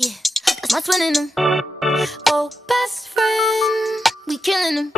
Yeah, that's my twin in them. Oh, best friend, we killing them.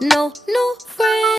No, No new